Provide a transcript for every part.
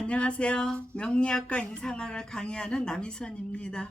안녕하세요. 명리학과 인상학을 강의하는 남희선입니다.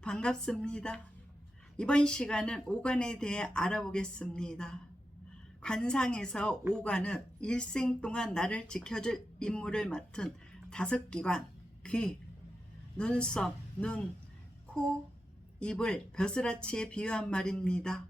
반갑습니다. 이번 시간은 오간에 대해 알아보겠습니다. 관상에서 오간은 일생 동안 나를 지켜줄 임무를 맡은 다섯 기관, 귀, 눈썹, 눈, 코, 입을 벼슬아치에 비유한 말입니다.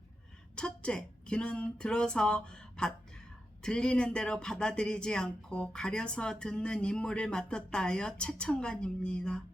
첫째, 귀는 들어서 받, 들리는 대로 받아들이지 않고 가려서 듣는 임무를 맡았다 하여 최천관입니다.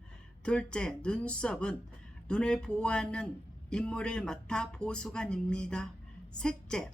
둘째, 눈썹은 눈을 보호하는 임무를 맡아 보수관입니다. 셋째,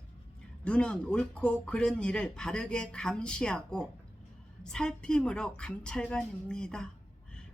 눈은 옳고 그른 일을 바르게 감시하고 살핌으로 감찰관입니다.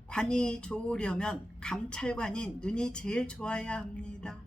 관이 좋으려면 감찰관인 눈이 제일 좋아야 합니다.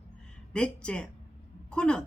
넷째, 코는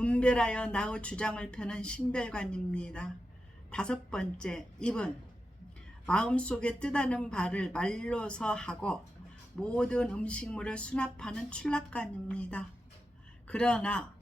분별하여 나의 주장을 펴는 신별관입니다. 다섯 번째, 입은 마음속에 뜻하는 바를 말로서 하고 모든 음식물을 수납하는 출납관입니다. 그러나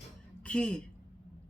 귀,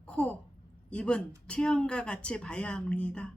코, 입은 체형과 같이 봐야 합니다.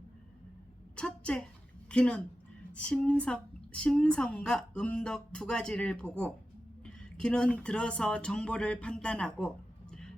첫째, 귀는 심성, 심성과 음덕 두 가지를 보고 귀는 들어서 정보를 판단하고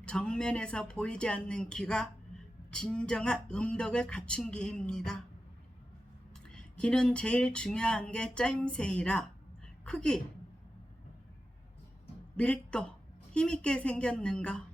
정면에서 보이지 않는 귀가 진정한 음덕을 갖춘 귀입니다. 귀는 제일 중요한 게 짜임새이라 크기, 밀도, 힘있게 생겼는가,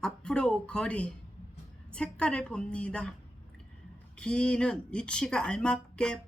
앞으로 거리, 색깔을 봅니다. 귀는 위치가 알맞게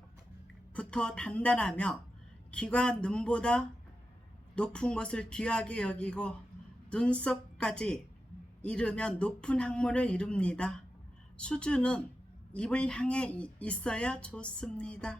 붙어 단단하며 귀가 눈보다 높은 것을 귀하게 여기고 눈썹까지 이르면 높은 학문을 이룹니다. 수주는 입을 향해 이- 있어야 좋습니다.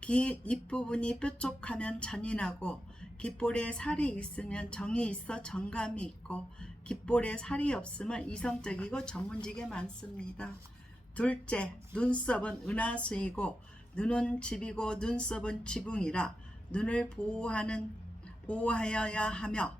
귀 입부분이 뾰족하면 잔인하고 귓볼에 살이 있으면 정이 있어 정감이 있고 귓볼에 살이 없으면 이성적이고 전문직에 많습니다. 둘째, 눈썹은 은하수이고 눈은 집이고 눈썹은 지붕이라 눈을 보호하는 보호하여야 하며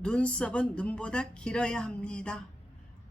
눈썹은 눈보다 길어야 합니다.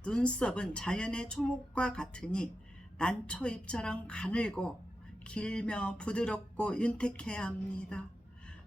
눈썹은 자연의 초목과 같으니 난초잎처럼 가늘고 길며 부드럽고 윤택해야 합니다.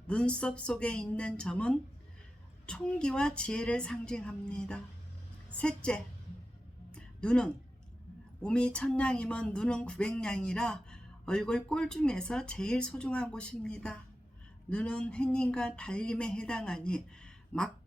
눈썹 속에 있는 점은 총기와 지혜를 상징합니다. 셋째, 눈은 몸이 천냥이면 눈은 구백냥이라 얼굴 꼴 중에서 제일 소중한 곳입니다. 눈은 햇님과 달림에 해당하니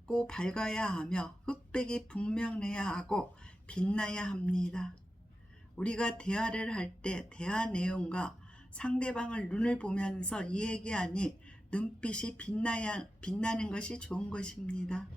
맑고 밝아야 하며 흑백이 분명해야 하고 빛나야 합니다. 우리가 대화를 할 때 대화 내용과 상대방을 눈을 보면서 이야기하니 눈빛이 빛나야 빛나는 것이 좋은 것입니다.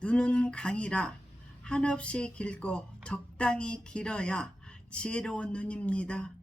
눈은 강이라 한없이 길고 적당히 길어야 지혜로운 눈입니다.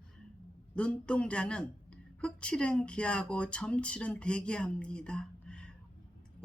눈동자는 흑칠은 귀하고 점칠은 대기합니다.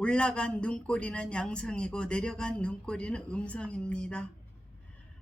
올라간 눈꼬리는 양성이고 내려간 눈꼬리는 음성입니다.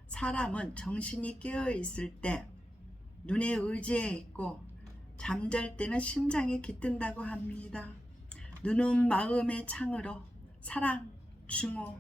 사람은 정신이 깨어 있을 때 눈에 의지해 있고 잠잘 때는 심장이 깃든다고 합니다. 눈은 마음의 창으로 사랑, 중호,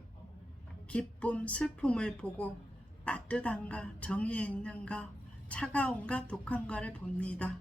기쁨, 슬픔을 보고 따뜻한가, 정이 있는가, 차가운가, 독한가를 봅니다.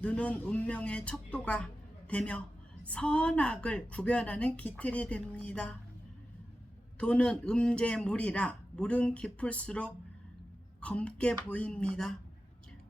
눈은 운명의 척도가 되며 선악을 구별하는 기틀이 됩니다. 돈은 음제물이라 물은 깊을수록 검게 보입니다.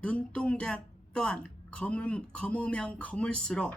눈동자 또한 검음, 검으면 검을수록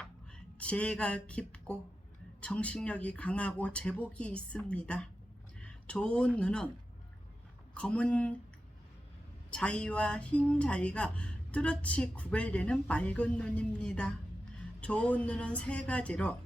지혜가 깊고 정신력이 강하고 제복이 있습니다. 좋은 눈은 검은 자위와 흰 자위가 뚜렷이 구별되는 맑은 눈입니다. 좋은 눈은 세 가지로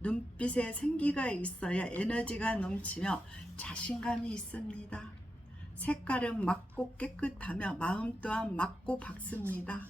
눈빛에 생기가 있어야 에너지가 넘치며 자신감이 있습니다. 색깔은 맑고 깨끗하며 마음 또한 맑고 밝습니다.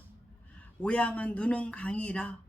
모양은 눈은 강이라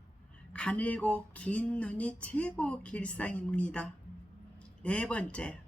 가늘고 긴 눈이 최고 길상입니다. 네 번째,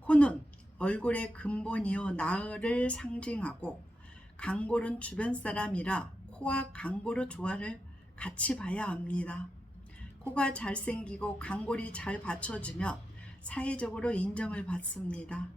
코는 얼굴의 근본이요 나흘을 상징하고 강골은 주변 사람이라 코와 강골의 조화를 같이 봐야 합니다. 코가 잘생기고 강골이 잘 받쳐주면 사회적으로 인정을 받습니다.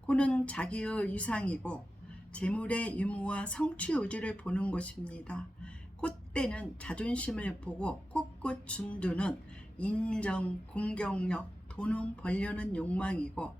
코는 자기의 위상이고 재물의 유무와 성취 우주를 보는 곳입니다. 콧대는 자존심을 보고 코끝 준두는 인정, 공격력, 돈은 벌려는 욕망이고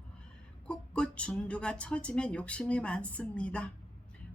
코끝 준두가 처지면 욕심이 많습니다.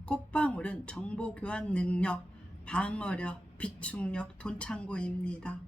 꽃방울은 정보 교환 능력, 방어력, 비축력, 돈창고입니다.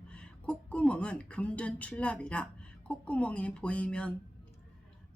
콧구멍은 금전 출납이라 콧구멍이 보이면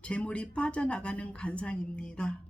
재물이 빠져나가는 관상입니다.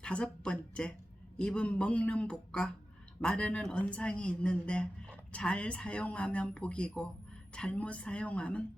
다섯 번째, 입은 먹는 복과 마르는 언상이 있는데 잘 사용하면 복이고 잘못 사용하면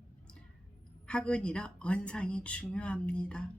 학은이라 언상이 중요합니다.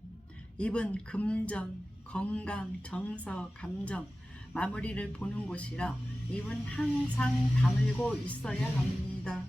입은 금전, 건강, 정서, 감정, 마무리를 보는 곳이라 입은 항상 다물고 있어야 합니다.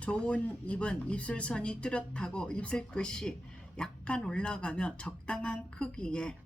좋은 입은 입술선이 뚜렷하고 입술 끝이 약간 올라가며 적당한 크기에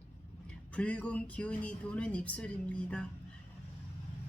붉은 기운이 도는 입술입니다.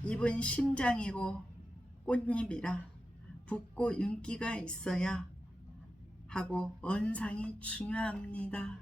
입은 심장이고 꽃잎이라 붓고 윤기가 있어야 하고 언상이 중요합니다.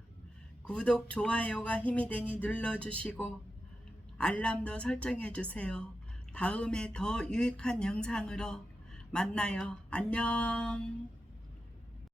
구독, 좋아요가 힘이 되니 눌러주시고 알람도 설정해 주세요. 다음에 더 유익한 영상으로 만나요. 안녕.